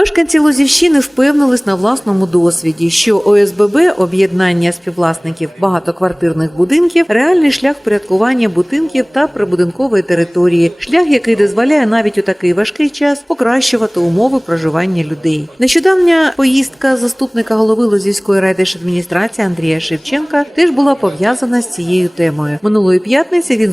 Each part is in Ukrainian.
Мешканці Лозівщини впевнились на власному досвіді, що ОСББ об'єднання співвласників багатоквартирних будинків реальний шлях впорядкування будинків та прибудинкової території, шлях, який дозволяє навіть у такий важкий час покращувати умови проживання людей. Нещодавня поїздка заступника голови Лозівської райдержадміністрації Андрія Шевченка теж була пов'язана з цією темою. Минулої п'ятниці він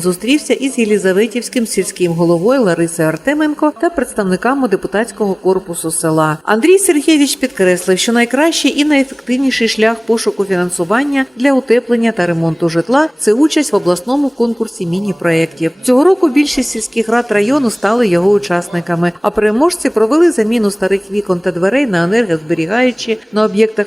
зустрівся із Єлізаветівським сільським головою Ларисою Артеменко та представниками депутатського корпусу села. Андрій Сергійович підкреслив, що найкращий і найефективніший шлях пошуку фінансування для утеплення та ремонту житла це участь в обласному конкурсі міні-проєктів. Цього року більшість сільських рад району стали його учасниками, а переможці провели заміну старих вікон та дверей на енергозберігаючі на об'єктах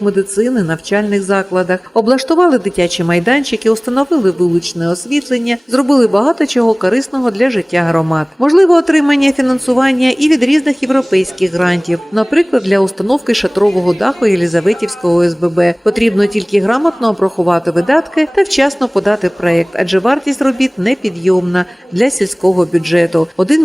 медицини, навчальних закладах, облаштували дитячі майданчики, установили вуличне освітлення, зробили багато чого корисного для життя громад. Можливо, отримання фінансування і від різних європейських грантів, наприклад, для установки шатрового даху Єлізаветівського ОСББ. Потрібно тільки грамотно обрахувати видатки та вчасно подати проект, адже вартість робіт непідйомна для сільського бюджету 1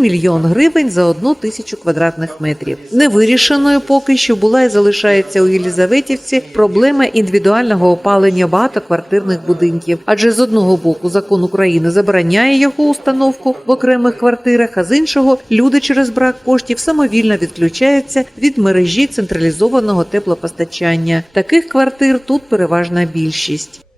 мільйон гривень за одну тисячу квадратних метрів. Невирішеною поки що була і залишається у Єлізаветівці проблема індивідуального опалення багатоквартирних будинків, адже з одного боку закон України забороняє його установку в окремих квартирах, а з іншого люди через брак коштів самовільно відключаються від мережі централізованого теплопостачання. Таких квартир тут переважна більшість.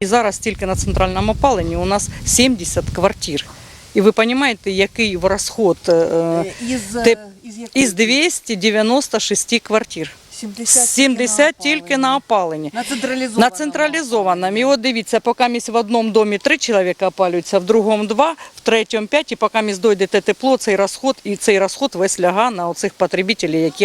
І зараз тільки на центральному опаленні у нас 70 квартир. І ви розумієте, який в розход е, Із, Ти- із, якої? із 296 квартир. 70, 70 тільки на опаленні. на централізованому. На централізованому. І от дивіться, поки місь в одному домі три чоловіка опалюються, в другому два, в третьому п'ять, і поки місь дойде те тепло, цей розход, і цей розход весь ляга на оцих потребителів, які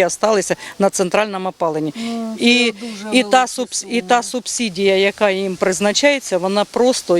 залишилися на центральному опаленні. Ну, І, і, та субс, і та субсидія, яка їм призначається, вона просто,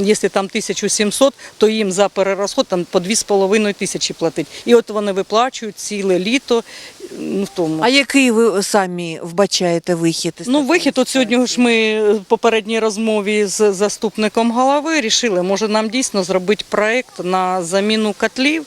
якщо там 1700, то їм за перерозход там по 2,5 тисячі платить. І от вони виплачують ціле літо ну, в тому. А який ви самі вбачаєте вихід? із Ну, такої вихід от сьогодні ж ми в попередній розмові з заступником голови рішили, може нам дійсно зробити проект на заміну котлів.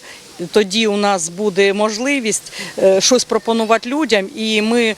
Тоді у нас буде можливість е, щось пропонувати людям, і ми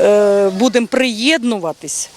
е, будемо приєднуватись.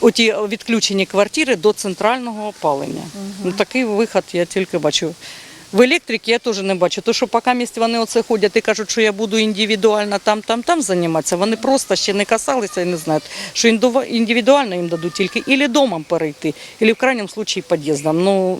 Оті відключені квартири до центрального опалення. Ну, такий вихід я тільки бачу. В електриці я теж не бачу. То, що поки місць вони оце ходять і кажуть, що я буду індивідуально там, там, там займатися, вони просто ще не касалися і не знають, що індивідуально їм дадуть тільки ілі домом перейти, ілі в крайньому випадку під'їздом. Ну,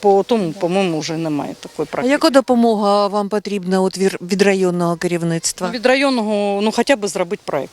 по тому, по-моєму, вже немає такої А яка допомога вам потрібна від- від районного керівництва? Від районного, ну, хоча б зробити проєкт.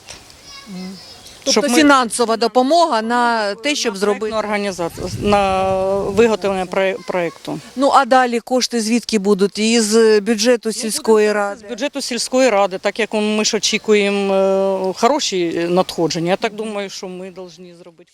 Тобто ми- фінансова допомога на те, щоб зробити. Проєктну організацію, на виготовлення проєкту. Ну а далі кошти звідки будуть? Із бюджету сільської ради З бюджету сільської ради, так як ми ж очікуємо е, хороші надходження, я так думаю, що ми повинні зробити.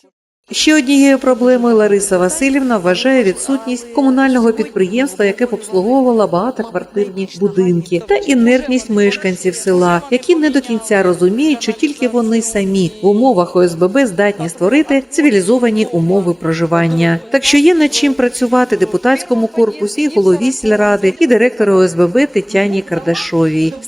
Ще однією проблемою Лариса Васильівна вважає відсутність комунального підприємства, яке б обслуговувало багатоквартирні будинки, та інертність мешканців села, які не до кінця розуміють, що тільки вони самі в умовах ОСББ здатні створити цивілізовані умови проживання. Так що є над чим працювати депутатському корпусі, голові сільради і директору ОСББ Тетяні Кардашовій. З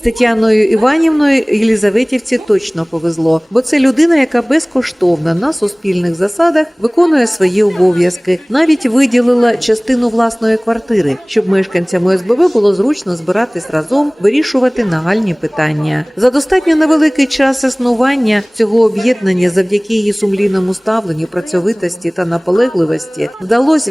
Тетяною Іванівною Єлізаветівці точно повезло, бо це людина, яка безкоштовно на суспільних засадах виконує свої обов'язки. Навіть виділила частину власної квартири, щоб мешканцям ОСББ було зручно збиратись разом, вирішувати нагальні питання. За достатньо невеликий час існування цього об'єднання, завдяки її сумлінному ставленню, працьовитості та наполегливості, вдалося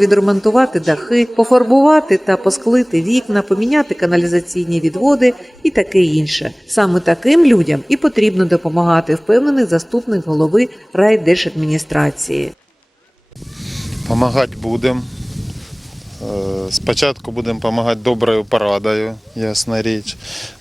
відремонтувати дахи, пофарбувати та посклити вікна, поміняти каналізаційні відводи і таке інше. Саме таким людям і потрібно допомагати, впевнений заступник голови райдержадміністрації. Помагати будемо. Е, Спочатку будемо допомагати доброю порадою, ясна річ.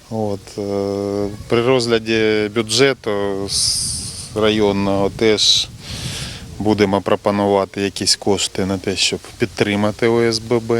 От. е, При розгляді бюджету районного теж будемо пропонувати якісь кошти на те, щоб підтримати ОСББ.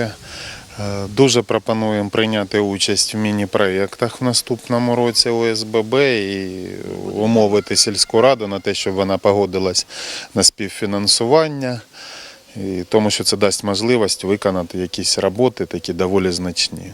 Е, Дуже пропонуємо прийняти участь в міні-проєктах в наступному році ОСББ і умовити сільську раду на те, щоб вона погодилась на співфінансування. І тому що це дасть можливість виконати якісь роботи, такі доволі значні.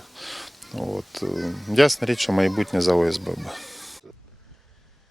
От. е, Ясна річ, що майбутнє за ОСББ.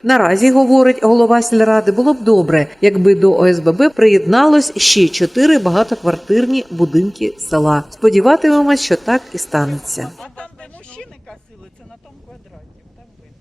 Наразі говорить голова сільради, було б добре, якби до ОСББ приєдналось ще чотири багатоквартирні будинки села. Сподіватимемось, що так і станеться. А там, де мужчини косили, це на тому квадраті. Там видно.